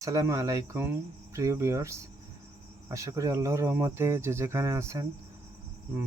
আসসালামু আলাইকুম, প্রিয় ভিউয়ার্স। আশা করি আল্লাহর রহমতে যে যেখানে আছেন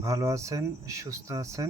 ভালো আছেন, সুস্থ আছেন।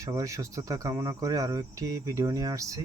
সবার সুস্থতা কামনা করে আরও একটি ভিডিও নিয়ে আসছি।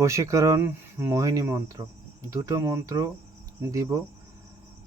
বশীকরণ মোহিনী মন্ত্র। দুটো মন্ত্র দিব।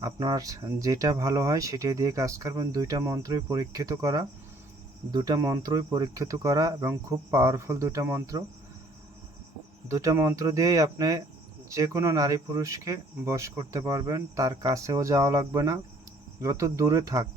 আপনার যেটা ভালো হয় সেটাই দিয়ে কাজ করবেন। দুইটা মন্ত্রই পরীক্ষিত করা। দুটা মন্ত্রই পরীক্ষিত করা এবং খুব পাওয়ারফুল দুটা মন্ত্র। দুটা মন্ত্র দিয়েই আপনি যে কোনো নারী পুরুষকে বশ করতে পারবেন, তার কাছেও যাওয়া লাগবে না। যত দূরে থাক,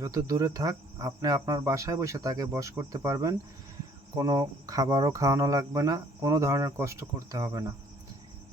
যত দূরে থাক, আপনি আপনার বাসায় বসে তাকে বশ করতে পারবেন। কোনো খাবারও খাওয়ানো লাগবে না, কোনো ধরনের কষ্ট করতে হবে না।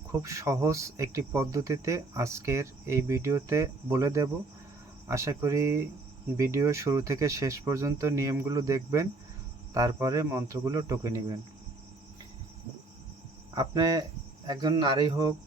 খুব সহজ একটি পদ্ধতিতে আজকের এই ভিডিওতে বলে দেব। আশা করি ভিডিও শুরু থেকে শেষ পর্যন্ত নিয়মগুলো দেখবেন, তারপরে মন্ত্রগুলো টোকে নেবেন। আপনি একজন নারী হোক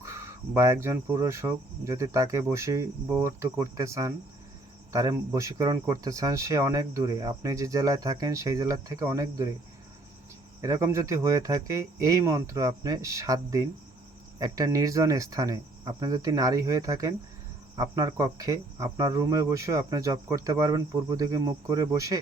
বা একজন পুরুষ হোক, যদি তাকে বশীভূত করতে চান, তারে বশীকরণ করতে চান, সে অনেক দূরে। আপনি যে জেলায় থাকেন, সেই জেলার থেকে অনেক দূরে। এরকম যদি হয়ে থাকে, এই মন্ত্র আপনি সাত দিন একটা নির্জন স্থানে, আপনি যদি নারী হয়ে থাকেন, আপনার কক্ষে, আপনার রুমে বসে আপনি জব করতে পারবেন, পূর্ব দিকে মুখ করে বসে,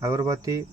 আগরবাতি,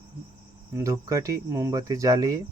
ধূপকাঠি, মোমবাতি জ্বালিয়ে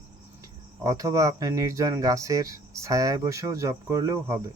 অথবা আপনি নির্জন গাছের ছায়ায় বসেও জপ করলেও হবে।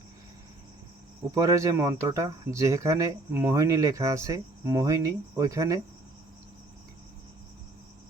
উপরে যে মন্ত্রটা, যেখানে মোহিনী লেখা আছে, মোহিনী, ওইখানে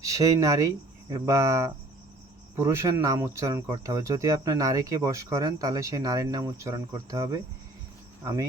সেই নারী বা পুরুষের নাম উচ্চারণ করতে হবে। যদি আপনি নারীকে বশ করেন, তাহলে সেই নারীর নাম উচ্চারণ করতে হবে। আমি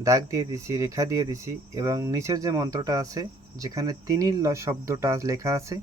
দাগ দিয়ে দিছি, রেখা দিয়ে দিছি এবং নিচের যে মন্ত্রটা আছে, যেখানে তিনি শব্দটা লেখা আছে,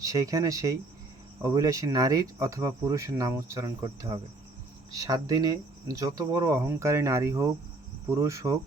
সেইখানে সেই অভিলাষী নারীর অথবা পুরুষের নাম উচ্চারণ করতে হবে। সাত দিনে যত বড় অহংকারী নারী হোক, পুরুষ হোক,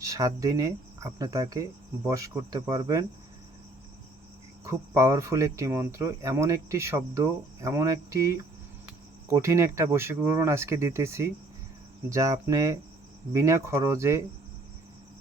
সাত দিনে আপনি তাকে বশ করতে পারবেন। খুব পাওয়ারফুল একটি মন্ত্র। এমন একটি শব্দ, এমন একটি কঠিন একটা বশীকরণ আজকে দিতেছি, যা আপনি বিনা খরচে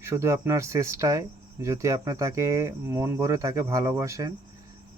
শুধু আপনার চেষ্টায় যদি আপনি তাকে মন ভরে তাকে ভালোবাসেন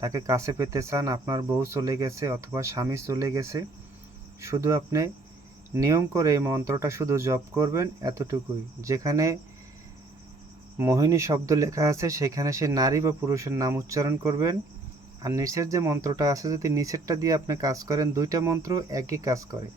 তাকে কাছে পেতে চান, আপনার বউ চলে গেছে অথবা স্বামী চলে গেছে। শুধু আপনি নিয়ম করে এই মন্ত্রটা শুধু জপ করবেন এতটুকুই। যেখানে মোহিনী শব্দ লেখা আছে, সেখানে সে নারী বা পুরুষের নাম উচ্চারণ করবেন। আর নিচের যে মন্ত্রটা আছে, যদি নিচেরটা দিয়ে আপনি কাজ করেন, দুইটা মন্ত্র একই কাজ করে।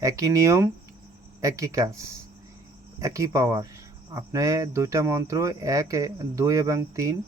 একই নিয়ম, একই কাজ, একই পাওয়ার। আপনি দুইটা মন্ত্র, এক, দুই এবং তিন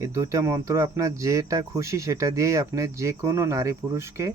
এই দুইটা মন্ত্র আপনার যেটা খুশি সেটা দিয়েই আপনি যে কোনো নারী পুরুষকে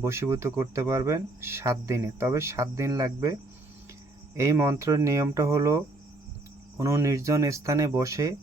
বশীভূত করতে পারবেন সাত দিনে। তবে সাত দিন লাগবে। এই মন্ত্রের নিয়মটা হলো, কোনো নির্জন স্থানে বসে,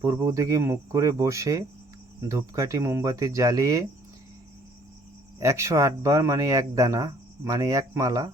পূর্ব দিকে মুখ করে বসে, ধূপকাঠি, মোমবাতি জ্বালিয়ে একশো আটবার মানে এক দানা মানে এক মালা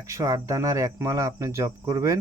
একশো আট দানার এক মালা আপনি জপ করবেন।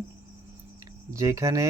যেখানে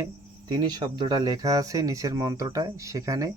তিনি শব্দটা লেখা আছে নিচের মন্ত্রটায়, সেখানে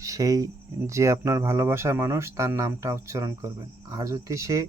সেই যে আপনার ভালোবাসার মানুষ, তার নামটা উচ্চারণ করবেন। আর যদি সে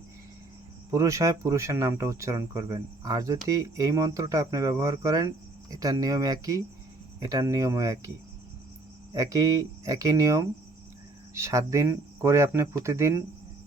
পুরুষ হয়, পুরুষের নামটা উচ্চারণ করবেন। আর যদি এই মন্ত্রটা আপনি ব্যবহার করেন, এটার নিয়ম একই, এটার নিয়মও একই। একই একই নিয়ম, সাত দিন করে আপনি প্রতিদিন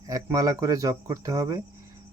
এক মালা করে জপ করতে হবে।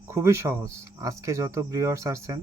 খুবই সহজ। আজকে যত ব্রিয়ার্স আসছেন,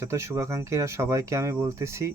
যত শুভাকাঙ্ক্ষীরা সবাইকে আমি বলতেছি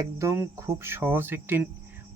একদম খুব সহজ একটি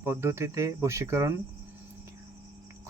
পদ্ধতিতে বশীকরণ,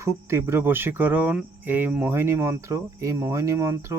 খুব তীব্র বশীকরণ এই মোহিনী মন্ত্র। এই মোহিনী মন্ত্র,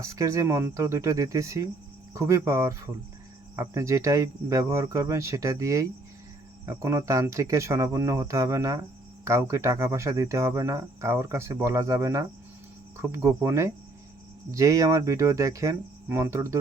আজকের যে মন্ত্র দুটো দিতেছি, খুবই পাওয়ারফুল আপনি যেটাই ব্যবহার করবেন সেটা দিয়েই কোনো তান্ত্রিকের স্বনাপন্ন হতে হবে না, কাউকে টাকা পয়সা দিতে হবে না, কারোর কাছে বলা যাবে না। খুব গোপনে যেই আমার ভিডিও দেখেন মন্ত্র দুটো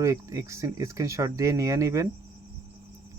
স্ক্রিনশট দিয়ে নিয়ে নেবেন।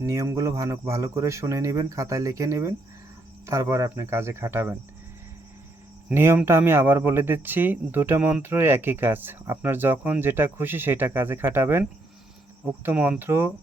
নিয়মগুলো ভালো ভালো করে শুনে নেবেন, খাতায় লিখে নেবেন, তারপর আপনি কাজে খাটাবেন। নিয়মটা আমি আবার বলে দিচ্ছি, দুটো মন্ত্র একই কাজ। আপনার যখন যেটা খুশি সেটা কাজে খাটাবেন। উক্ত মন্ত্র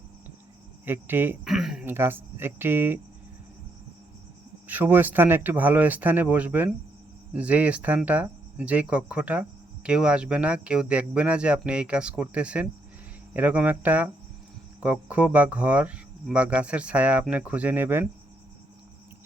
একটি গাছ, একটি শুভ স্থানে, একটি ভালো স্থানে বসবেন। যেই স্থানটা, যেই কক্ষটা কেউ আসবে না, কেউ দেখবে না যে আপনি এই কাজ করতেছেন। এরকম একটা কক্ষ বা ঘর বা গাছের ছায়া আপনি খুঁজে নেবেন।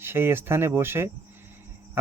সেই স্থানে বসে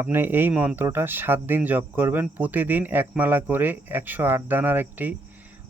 আপনি এই মন্ত্রটা সাত দিন জপ করবেন। প্রতিদিন এক মালা করে একশো আট দানার একটি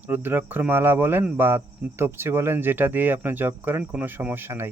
রুদ্রাক্ষর মালা বলেন বা তপচি বলেন, যেটা দিয়ে আপনি জপ করেন, কোনো সমস্যা নাই।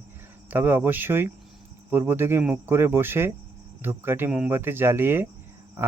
তবে অবশ্যই পূর্ব দিকে মুখ করে বসে ধূপকাঠি, মোমবাতি জ্বালিয়ে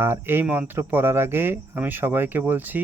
আর এই মন্ত্র পড়ার আগে আমি সবাইকে বলছি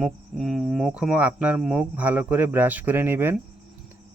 মুখ মুখ, আপনার মুখ ভালো করে ব্রাশ করে নেবেন।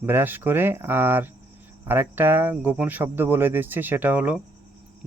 ব্রাশ করে আর আরেকটা গোপন শব্দ বলে দিচ্ছি, সেটা হলো,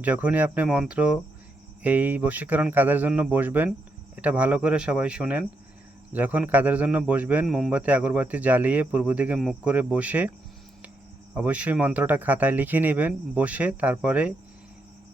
যখনই আপনি মন্ত্র এই বশীকরণ কাজের জন্য বসবেন, এটা ভালো করে সবাই শুনেন, যখন কাজের জন্য বসবেন, মোমবাতি, আগরবাতি জ্বালিয়ে পূর্ব দিকে মুখ করে বসে অবশ্যই মন্ত্রটা খাতায় লিখে নেবেন, বসে তারপরে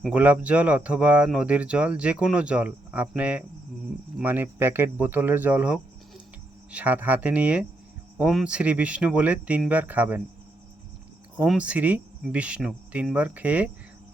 গোলাপ জল অথবা নদীর জল যে কোনো জল, আপনি মানে প্যাকেট, বোতলের জল হোক, সাত হাতে নিয়ে ওম শ্রী বিষ্ণু বলে তিনবার খাবেন। ওম শ্রী বিষ্ণু, তিনবার খেয়ে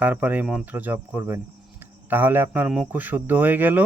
তারপরে এই মন্ত্র জপ করবেন। তাহলে আপনার মুখও শুদ্ধ হয়ে গেল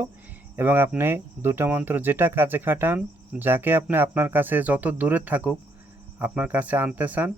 এবং আপনি দুটো মন্ত্র যেটা কাজে খাটান, যাকে আপনি আপনার কাছে যত দূরে থাকুক, আপনার কাছে আনতে চান,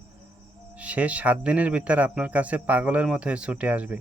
সে সাত দিনের ভিতর আপনার কাছে পাগলের মতো হয়ে ছুটে আসবে।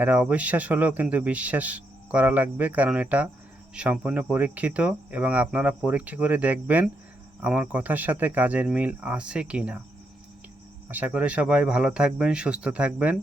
এটা অবিশ্বাস হলেও কিন্তু বিশ্বাস করা লাগবে, কারণ এটা সম্পূর্ণ পরীক্ষিত এবং আপনারা পরীক্ষা করে দেখবেন আমার কথার সাথে কাজের মিল আছে কি না? আশা করি সবাই ভালো থাকবেন, সুস্থ থাকবেন।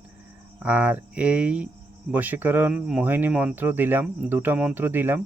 আর এই বশীকরণ মোহিনী মন্ত্র দিলাম, দুটো মন্ত্র দিলাম।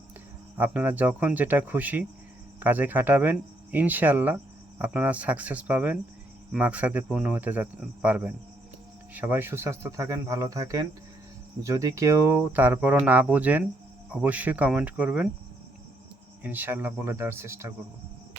আপনারা যখন যেটা খুশি কাজে খাটাবেন ইনশাল্লাহ আপনারা সাকসেস পাবেন, মাকসাদে পূর্ণ হতে পারবেন। সবাই সুস্বাস্থ্য থাকেন, ভালো থাকেন। যদি কেউ তারপরও না বোঝেন, অবশ্যই কমেন্ট করবেন। ইনশাল্লাহ বলে দেওয়ার চেষ্টা করব।